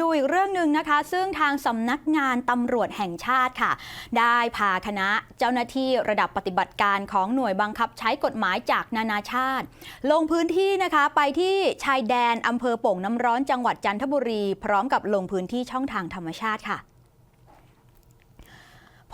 ดูอีกเรื่องหนึ่งนะคะ ซึ่งทางสำนักงานตำรวจแห่งชาติค่ะ ได้พาคณะเจ้าหน้าที่ระดับปฏิบัติการของหน่วยบังคับใช้กฎหมายจากนานาชาติ ลงพื้นที่นะคะไปที่ชายแดนอำเภอโป่งน้ำร้อนจังหวัดจันทบุรี พร้อมกับลงพื้นที่ช่องทางธรรมชาติค่ะ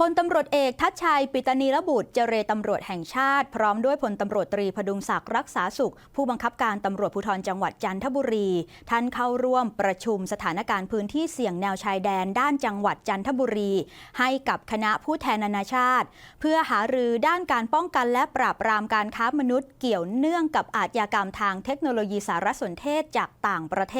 พลตำรวจเอกทัชชัย ปิตานีระบุตรเจรตำรวจแห่งชาติ พร้อมด้วยพลตำรวจตรีพดุงศักดิ์รักษาสุข ผู้บังคับการตำรวจภูธรจังหวัดจันทบุรี ท่านเข้าร่วมประชุมสถานการณ์พื้นที่เสี่ยงแนวชายแดนด้านจังหวัดจันทบุรี ให้กับคณะผู้แทนนานาชาติ เพื่อหารือด้านการป้องกันและปราบปรามการค้ามนุษย์เกี่ยวเนื่องกับอาชญากรรมทางเทคโนโลยีสารสนเทศจากต่างประเท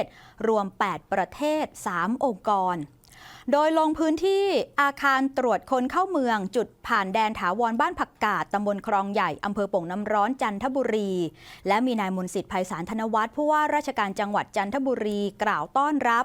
ศ รวม 8 ประเทศ 3 องค์กร โดยลงพื้นที่อาคารตรวจคนเข้าเมือง จุดผ่านแดนถาวรบ้านผักกาดตำบลคลองใหญ่อำเภอโป่งน้ำร้อนจันทบุรี และมีนายมนสิทธิ์ไพศาลธนวัฒน์ผู้ว่าราชการจังหวัดจันทบุรีกล่าวต้อนรับ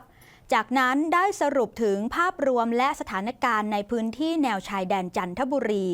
จากนั้นได้สรุปถึงภาพรวมและสถานการณ์ในพื้นที่แนวชายแดนจันทบุรี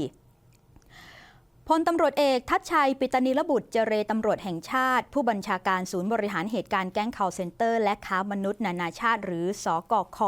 พลตำรวจเอกทัชชัย ปิตานีระบุตรเจเรตำรวจแห่งชาติ ผู้บัญชาการศูนย์บริหารเหตุการณ์แก๊ง call center และค้ามนุษย์นานาชาติ หรือสอกอค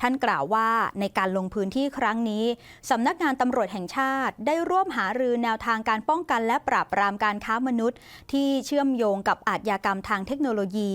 ท่านกล่าวว่าในการลงพื้นที่ครั้งนี้สำนักงานตำรวจแห่งชาติ ได้ร่วมหารือแนวทางการป้องกันและปราบปรามการค้ามนุษย์ ที่เชื่อมโยงกับอาชญากรรมทางเทคโนโลยี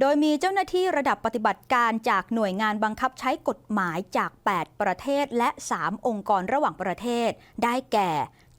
โดยมีเจ้าหน้าที่ระดับปฏิบัติการจากหน่วยงานบังคับใช้กฎหมายจาก 8 ประเทศและ 3 องค์กรระหว่างประเทศ ได้แก่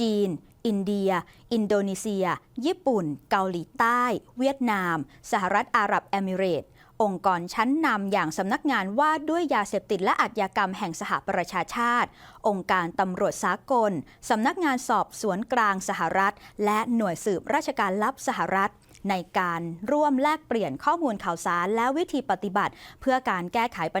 จีน อินเดีย อินโดนีเซีย ญี่ปุ่น เกาหลีใต้ เวียดนาม สหรัฐอาหรับเอมิเรต์องค์กรชั้นนำอย่างสำนักงานว่าด้วยยาเสพติดและอาชญากรรมแห่งสหประชาชาติ องค์การตำรวจสากล สำนักงานสอบสวนกลางสหรัฐ และหน่วยสืบราชการลับสหรัฐ ในการร่วมแลกเปลี่ยนข้อมูลข่าวสารและวิธีปฏิบัติ เพื่อการแก้ไขปั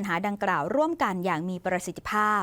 ญหาดังกล่าวร่วมกันอย่างมีประสิทธิภาพ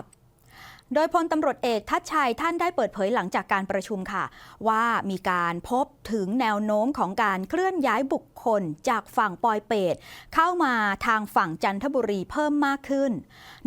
โดยพลตำรวจเอกทัชชัยท่านได้เปิดเผยหลังจากการประชุมค่ะ ว่ามีการพบถึงแนวโน้มของการเคลื่อนย้ายบุคคลจากฝั่งปอยเปตเข้ามาทางฝั่งจันทบุรีเพิ่มมากขึ้น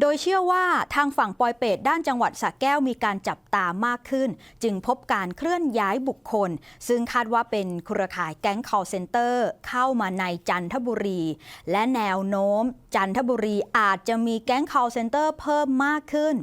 โดยเชื่อว่าทางฝั่งปอยเปตด้านจังหวัดสระแก้วมีการจับตามากขึ้น จึงพบการเคลื่อนย้ายบุคคล ซึ่งคาดว่าเป็นเครือข่ายแก๊ง call center เข้ามาในจันทบุรี และแนวโน้ม จันทบุรีอาจจะมีแก๊ง call center เพิ่มมากขึ้น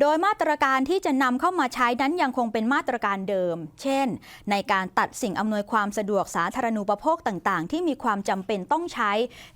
โดยมาตรการที่จะนำเข้ามาใช้นั้นยังคงเป็นมาตรการเดิม เช่น ในการตัดสิ่งอำนวยความสะดวกสาธารณูปโภคต่างๆ ที่มีความจำเป็นต้องใช้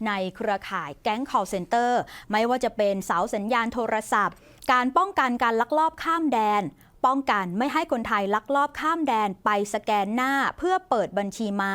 ในเครือข่ายแก๊ง call center ไม่ว่าจะเป็นเสาสัญญาณโทรศัพท์ การป้องกันการลักลอบข้ามแดน ป้องกันไม่ให้คนไทยลักลอบข้ามแดนไปสแกนหน้าเพื่อเปิดบัญชีม้า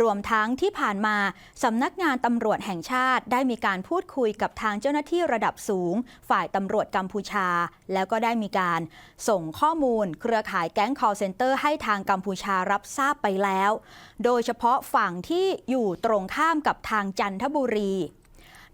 รวมทั้งที่ผ่านมาสำนักงานตำรวจแห่งชาติ ได้มีการพูดคุยกับทางเจ้าหน้าที่ระดับสูง ฝ่ายตำรวจกัมพูชา แล้วก็ได้มีการส่งข้อมูล เครือข่ายแก๊ง call center ให้ทางกัมพูชารับทราบไปแล้ว โดยเฉพาะฝั่งที่อยู่ตรงข้ามกับทางจันทบุรี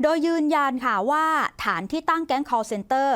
โดยยืนยันค่ะว่าฐานที่ตั้งแก๊ง call center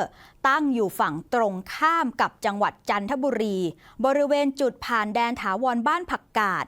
ตั้งอยู่ฝั่งตรงข้ามกับจังหวัดจันทบุรี บริเวณจุดผ่านแดนถาวรบ้านผักกาด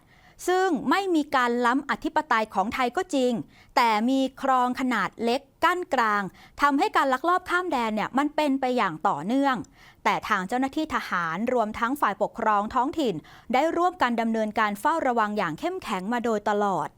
ซึ่งไม่มีการล้ำอธิปไตยของไทยก็จริง แต่มีคลองขนาดเล็กกั้นกลางทำให้การลักลอบข้ามแดนเนี่ยมันเป็นไปอย่างต่อเนื่อง แต่ทางเจ้าหน้าที่ทหารรวมทั้งฝ่ายปกครองท้องถิ่น ได้ร่วมกันดำเนินการเฝ้าระวังอย่างเข้มแข็งมาโดยตลอด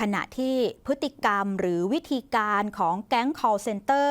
ขณะที่พฤติกรรมหรือวิธีการของแก๊ง call center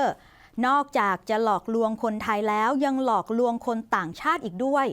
นอกจากจะหลอกลวงคนไทยแล้วยังหลอกลวงคนต่างชาติอีกด้วย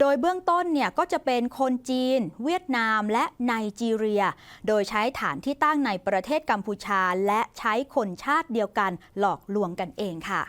โดยเบื้องต้นเนี่ยก็จะเป็นคนจีน เวียดนามและไนจีเรีย โดยใช้ฐานที่ตั้งในประเทศกัมพูชา และใช้คนชาติเดียวกันหลอกลวงกันเองค่ะ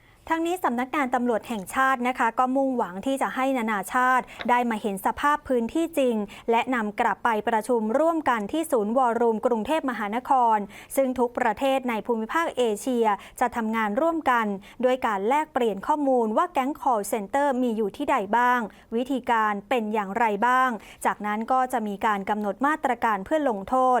ทั้งนี้สำนักงานตำรวจแห่งชาตินะคะ ก็มุ่งหวังที่จะให้นานาชาติ ได้มาเห็นสภาพพื้นที่จริง และนำกลับไปประชุมร่วมกันที่ศูนย์วอรูมกรุงเทพมหานคร ซึ่งทุกประเทศในภูมิภาคเอเชียจะทำงานร่วมกันด้วยการแลกเปลี่ยนข้อมูลว่าแก๊ง call center มีอยู่ที่ใดบ้าง วิธีการเป็นอย่างไรบ้าง จากนั้นก็จะมีการกำหนดมาตรการเพื่อลงโทษ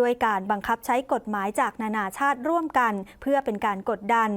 ด้วยการบังคับใช้กฎหมายจากนานาชาติร่วมกัน เพื่อเป็นการกดดัน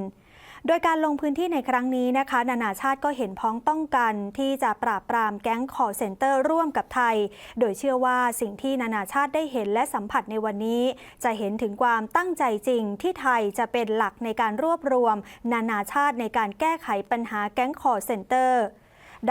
โดยการลงพื้นที่ในครั้งนี้นะคะ นานาชาติก็เห็นพ้องต้องกันที่จะปราบปรามแก๊งคอร์เซ็นเตอร์ร่วมกับไทย โดยเชื่อว่าสิ่งที่นานาชาติได้เห็นและสัมผัสในวันนี้ จะเห็นถึงความตั้งใจจริงที่ไทยจะเป็นหลักในการรวบรวม นานาชาติในการแก้ไขปัญหาแก๊งคอร์เซ็นเตอร์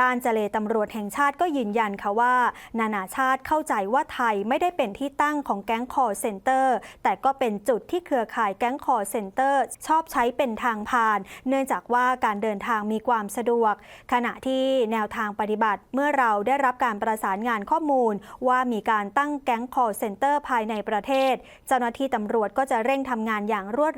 ด้านเจเลตำรวจแห่งชาติก็ยืนยันค่ะว่า นานาชาติเข้าใจว่าไทยไม่ได้เป็นที่ตั้งของแก๊งคอร์เซนเตอร์ แต่ก็เป็นจุดที่เครือข่ายแก๊งคอร์เซนเตอร์ ชอบใช้เป็นทางผ่าน เนื่องจากว่าการเดินทางมีความสะดวก ขณะที่แนวทางปฏิบัติเมื่อเราได้รับการประสานงานข้อมูล ว่ามีการตั้งแก๊งคอร์เซนเตอร์ภายในประเทศ เจ้าหน้าที่ตำรวจก็จะเร่งทำงานอย่างรวด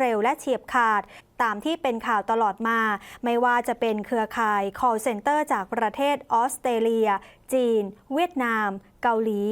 เร็วและเฉียบขาด ตามที่เป็นข่าวตลอดมา ไม่ว่าจะเป็นเครือข่าย call center จากประเทศออสเตรเลีย จีน เวียดนาม เกาหลี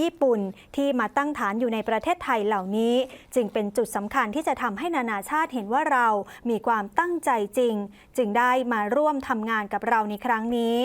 ญี่ปุ่น ที่มาตั้งฐานอยู่ในประเทศไทยเหล่านี้ จึงเป็นจุดสำคัญที่จะทำให้นานาชาติเห็นว่าเรามีความตั้งใจจริง จึงได้มาร่วมทำงานกับเราในครั้งนี้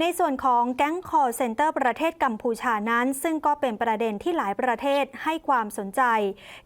ในส่วนของแก๊ง call center ประเทศกัมพูชานั้น ซึ่งก็เป็นประเด็นที่หลายประเทศให้ความสนใจ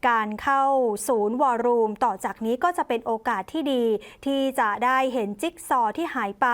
การเข้าศูนย์วอลลุ่มต่อจากนี้ก็จะเป็นโอกาสที่ดี ที่จะได้เห็นจิ๊กซอที่หายไป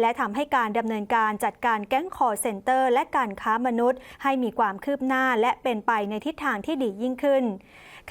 และทำให้การดำเนินการจัดการแก๊ง call center และการค้ามนุษย์ ให้มีความคืบหน้าและเป็นไปในทิศทางที่ดียิ่งขึ้น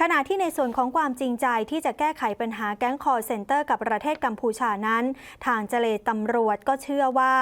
ขณะที่ในส่วนของความจริงใจที่จะแก้ไขปัญหาแก๊ง call center กับประเทศกัมพูชานั้น ทางเจเลตำรวจก็เชื่อว่า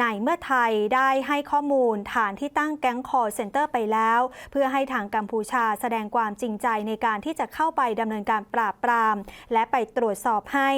ในเมื่อไทยได้ให้ข้อมูลฐานที่ตั้งแก๊ง call center ไปแล้ว เพื่อให้ทางกัมพูชาแสดงความจริงใจในการที่จะเข้าไปดำเนินการปราบปราม และไปตรวจสอบให้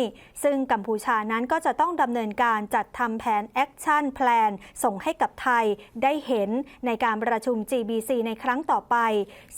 ซึ่งกัมพูชานั้นก็จะต้องดำเนินการจัดทำแผน Action Plan ส่งให้กับไทยได้เห็นในการประชุม GBC ในครั้งต่อไป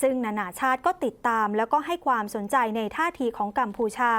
ซึ่งนานาชาติก็ติดตามแล้วแล้วก็ให้ความสนใจในท่าทีของกัมพูชา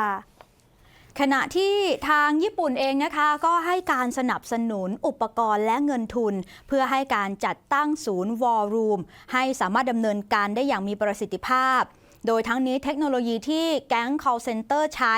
ขณะที่ทางญี่ปุ่นเองนะคะ ก็ให้การสนับสนุนอุปกรณ์และเงินทุน เพื่อให้การจัดตั้งศูนย์วอลลุ่มให้สามารถดำเนินการได้อย่างมีประสิทธิภาพ โดยทั้งนี้เทคโนโลยีที่แก๊ง call center ใช้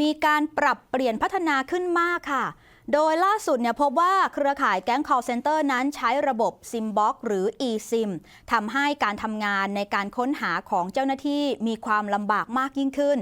มีการปรับเปลี่ยนพัฒนาขึ้นมากค่ะ โดยล่าสุดเนี่ยพบว่าเครือข่ายแก๊ง call center นั้นใช้ระบบ SIMBOX หรือ eSIM ทำให้การทำงานในการค้นหาของเจ้าหน้าที่มีความลำบากมากยิ่งขึ้น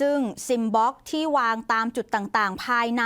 ซึ่ง SIMBOX ที่วางตามจุดต่างๆ ภายใน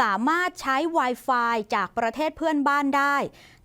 สามารถใช้ Wi-Fi จากประเทศเพื่อนบ้านได้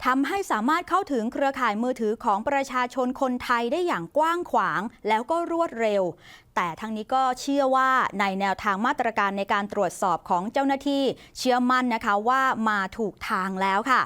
ทำให้สามารถเข้าถึงเครือข่ายมือถือของประชาชนคนไทยได้อย่างกว้างขวาง แล้วก็รวดเร็ว แต่ทั้งนี้ก็เชื่อว่าในแนวทางมาตรการในการตรวจสอบของเจ้าหน้าที่ เชื่อมั่นนะคะว่ามาถูกทางแล้วค่ะ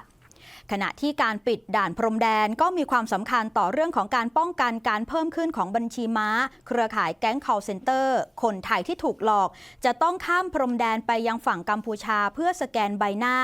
ขณะที่การปิดด่านพรมแดนก็มีความสำคัญต่อเรื่องของการป้องกันการเพิ่มขึ้นของบัญชีม้า เครือข่ายแก๊ง call center คนไทยที่ถูกหลอก จะต้องข้ามพรมแดนไปยังฝั่งกัมพูชาเพื่อสแกนใบหน้า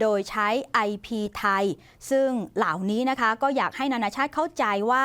โดยใช้ IP ไทย ซึ่งเหล่านี้นะคะก็อยากให้นานาชาติเข้าใจว่า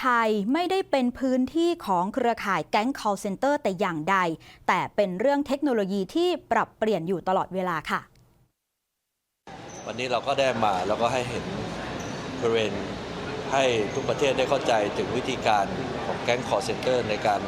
ไทยไม่ได้เป็นพื้นที่ของเครือข่ายแก๊ง call center แต่อย่างใด แต่เป็นเรื่องเทคโนโลยีที่ปรับเปลี่ยนอยู่ตลอดเวลาค่ะ วันนี้เราก็ได้มาแล้วก็ให้เห็นบริเวณให้ทุกประเทศได้เข้าใจถึงวิธีการของแก๊งคอร์เซนเตอร์ในการ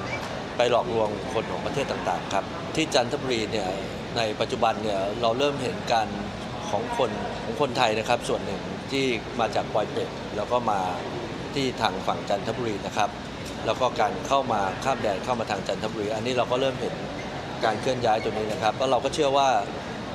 ไปหลอกลวงคนของประเทศต่างๆครับ ที่จันทบุรีเนี่ยในปัจจุบันเนี่ยเราเริ่มเห็นการของคนของคนไทยนะครับ ส่วนหนึ่งที่มาจากปอยเป็ดแล้วก็มาที่ทางฝั่งจันทบุรีนะครับ แล้วก็การเข้ามาข้ามแดนเข้ามาทางจันทบุรี อันนี้เราก็เริ่มเห็นการเคลื่อนย้ายตรงนี้นะครับแล้วเราก็เชื่อว่า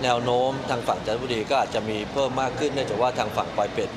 แนวโน้มทางฝั่งจันทบุรีก็อาจจะมีเพิ่มมากขึ้นเนื่องจากว่าทางฝั่งปลอยเป็ด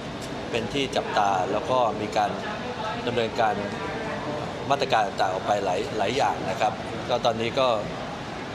เป็นที่จับตาแล้วก็มีการดำเนินการมาตรการต่างๆออกไปหลายหลายอย่างนะครับ ก็ตอนนี้ก็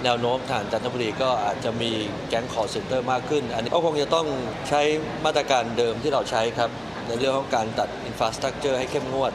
แนวโน้มทางจันทบุรีก็อาจจะมีแก๊งคอร์เซ็นเตอร์มากขึ้น อันนี้ก็คงจะต้องใช้มาตรการเดิมที่เราใช้ครับ ในเรื่องของการตัดอินฟราสตรักเจอร์ให้เข้มงวด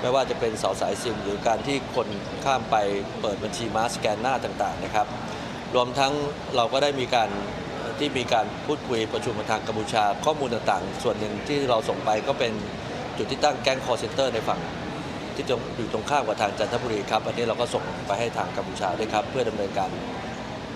ไม่ว่าจะเป็นเสาสายซิมหรือการที่คนข้ามไปเปิดบัญชีม้าสแกนหน้าต่างๆนะครับ รวมทั้งเราก็ได้มีการที่มีการพูดคุยประชุมกับทางกัมพูชา ข้อมูลต่างๆ ส่วนหนึ่งที่เราส่งไปก็เป็นจุดที่ตั้งแก๊งคอร์เซนเตอร์ในฝั่งที่อยู่ตรงข้ามกับทางจันทบุรีครับ อันนี้เราก็ส่งไปให้ทางกัมพูชาด้วยครับ เพื่อดำเนินการ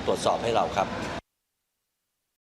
ตรวจสอบให้เราครับ